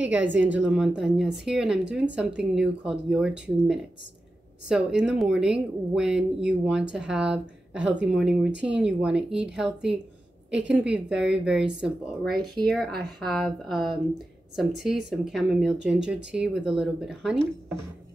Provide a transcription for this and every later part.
Hey guys, Angela Montañez here, and I'm doing something new called Your Two Minutes. So, in the morning, when you want to have a healthy morning routine, you want to eat healthy, it can be very, very simple. Right here, I have um, some tea, some chamomile ginger tea with a little bit of honey.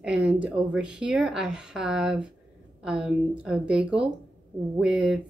And over here, I have um, a bagel with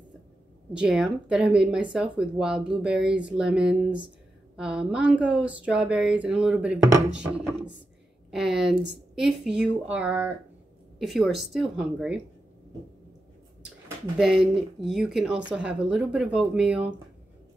jam that I made myself with wild blueberries, lemons, uh, mangoes, strawberries, and a little bit of vegan cheese. And if you are, if you are still hungry, then you can also have a little bit of oatmeal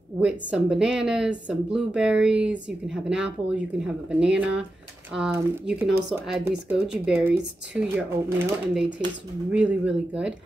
with some bananas, some blueberries. You can have an apple, you can have a banana. Um, you can also add these goji berries to your oatmeal and they taste really, really good.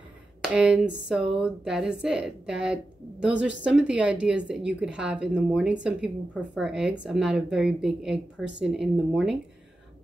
And so that is it. That those are some of the ideas that you could have in the morning. Some people prefer eggs. I'm not a very big egg person in the morning.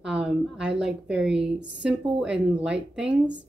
Um, I like very simple and light things.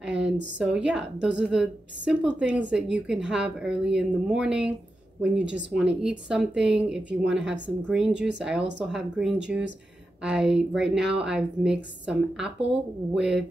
And so, yeah, those are the simple things that you can have early in the morning when you just want to eat something. If you want to have some green juice, I also have green juice. I right now I've mixed some apple with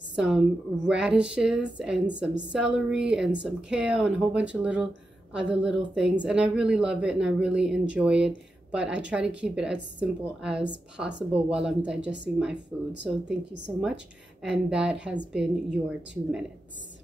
some radishes and some celery and some kale and a whole bunch of little other little things. And I really love it and I really enjoy it but I try to keep it as simple as possible while I'm digesting my food. So thank you so much. And that has been your two minutes